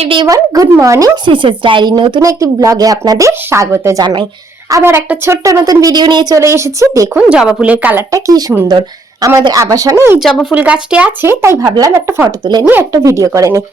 Everyone good morning sis's diary নতুন একটি ব্লগে আপনাদের স্বাগত জানাই। আবার একটা ছোট্ট নতুন ভিডিও নিয়ে চলে এসেছি। দেখুন, জবা ফুলের কালারটা কি সুন্দর। আমাদের আবাসনে এই জবা ফুল গাছটি আছে, তাই ভাবলাম একটা ফটো তুলে নিয়ে একটা ভিডিও করে নিই।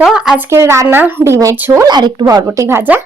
তো, আজকে রান্না, ডিমের ঝোল আর একটু বরবটি ভাজা।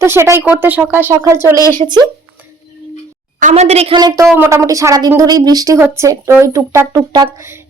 তো, সেটাই করতে সকাল সকাল চলে এসেছি। আমাদের এখানে তো মোটামুটি সারাদিন ধরেই বৃষ্টি হচ্ছে, তো ওই টুকটাক টুকটাক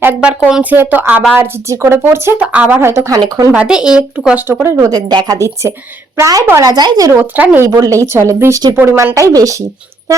একবার কমছে, তো আবার ঝিরঝির করে পড়ছে, তো আবার হয়তো খানিকক্ষণ বাদে একটু কষ্ট করে রোদের দেখা দিচ্ছে। প্রায় বলা যায় যে রোদটা নেই বললেই চলে, বৃষ্টির পরিমাণটাই বেশি।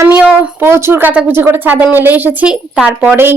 আমিও প্রচুর কাচাকুচি করে ছাদে মেলে এসেছি, তারপরেই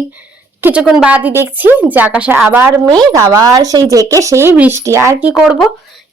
কিছুক্ষণ বাদই দেখছি যে আকাশে আবার মেঘ, আবার সেই জেকে সেই বৃষ্টি, আর কি করব?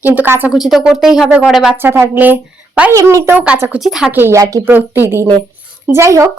কিন্তু কাচাকুচি তো করতেই হবে ঘরে বাচ্চা থাকলে, বা এমনিতেও কাচাকুচি থাকেই আর কি প্রতিদিনে। যাই হোক,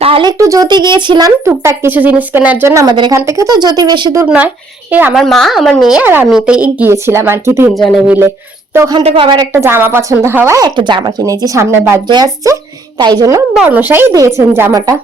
তাহলে একটু জ্যোতি গিয়েছিলাম, টুকটাক কিছু জিনিস কেনার জন্য আমাদের এখান থেকে, তো জ্যোতি বেশি দূর নয়। এই আমার মা, আমার মেয়ে আর আমি আমিতেই গিয়েছিলাম আর কি তিনজনে মিলে। তো ওখান থেকে আবার একটা জামা পছন্দ হওয়ায় একটা জামা কিনেছি, সামনে বার্থডে আসছে, তাই জন্য বর্মশাই দিয়েছেন জামাটা।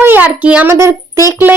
ওই আর কি, আমাদের দেখলে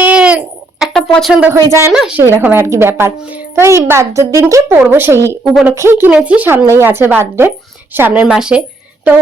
একটা পছন্দ হয়ে যায় না, সেই রকম আর কি ব্যাপার। তো এই বার্থডের দিনকে পরবো সেই উপলক্ষেই কিনেছি, সামনেই আছে বার্থডে সামনের মাসে। তো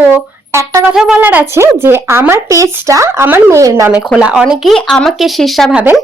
একটা কথা বলার আছে যে আমার পেজটা আমার মেয়ের নামে খোলা। অনেকেই আমাকে শীর্ষা ভাবেন,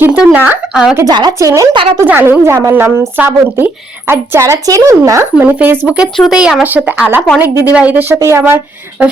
কিন্তু না, আমাকে যারা চেনেন তারা তো জানেন যে আমার নাম শ্রাবন্তী। আর যারা চেনেন না মানে ফেসবুকের থ্রুতেই আমার সাথে আলাপ, অনেক দিদিভাইদের সাথেই আমার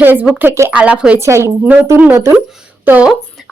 ফেসবুক থেকে আলাপ হয়েছে নতুন নতুন। তো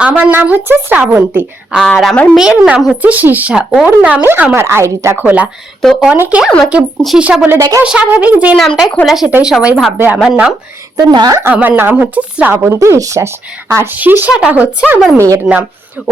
আমার নাম হচ্ছে শ্রাবন্তী আর আমার মেয়ের নাম হচ্ছে শীর্ষা ওর নামে আমার আইডিটা খোলা। তো অনেকে আমাকে শীর্ষা বলে দেখে, আর স্বাভাবিক যে নামটাই খোলা সেটাই সবাই ভাববে আমার নাম। তো না, আমার নাম হচ্ছে শ্রাবন্তী বিশ্বাস। আর শীর্ষাটা হচ্ছে আমার মেয়ের নাম।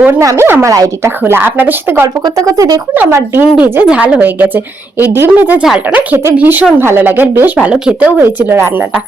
ওর নামে আমার আইডিটা খোলা। আপনাদের সাথে গল্প করতে করতে দেখুন, আমার ডিম ভেজে ঝাল হয়ে গেছে। এই ডিম ভেজে ঝালটা না খেতে ভীষণ ভালো লাগে, আর বেশ ভালো খেতেও হয়েছিল রান্নাটা।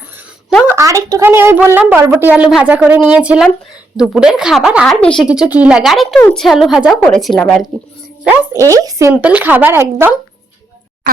তো আর একটুখানি ওই বললাম, বরবটি আলু ভাজা করে নিয়েছিলাম। দুপুরের খাবার আর বেশি কিছু কি লাগে? আর একটু উচ্ছে আলু ভাজাও করেছিলাম আর কি। ব্যাস, এই সিম্পল খাবার একদম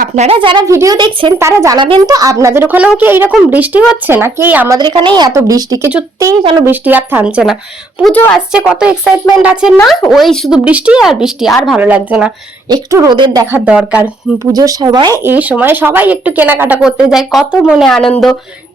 আপনারা যারা ভিডিও দেখছেন, তারা জানাবেন তো, আপনাদের ওখানেও কি এইরকম বৃষ্টি হচ্ছে? নাকি আমাদের এখানে এত বৃষ্টি? কিছুতেই যেন বৃষ্টি আর থামছে না। পুজো আসছে, কত এক্সাইটমেন্ট আছে না? ওই শুধু বৃষ্টি আর বৃষ্টি, আর ভালো লাগছে না। একটু রোদের দেখার দরকার। পুজোর সময়, এই সময় সবাই একটু কেনাকাটা করতে যায়, কত মনে আনন্দ।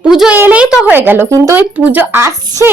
পুজো এলেই তো হয়ে গেল, কিন্তু ওই পুজো আসছে,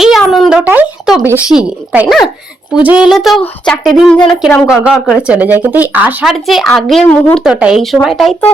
এই আনন্দটাই তো বেশি, তাই না? পুজো এলে তো চারটে দিন যেন কিরম গড় করে চলে যায়, কিন্তু এই আসার যে আগের মুহূর্তটা, এই সময়টাই তো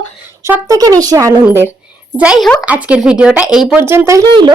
সব থেকে বেশি আনন্দের। যাই হোক, আজকের ভিডিওটা এই পর্যন্তই রইল।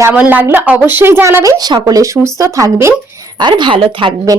কেমন লাগল অবশ্যই জানাবেন, সকলে সুস্থ থাকবেন আর ভালো থাকবেন।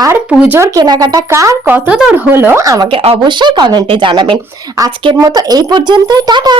আর পুজোর কেনাকাটা কার কত দূর হলো আমাকে অবশ্যই কমেন্টে জানাবেন। আজকের মতো এই পর্যন্তই, টাটা!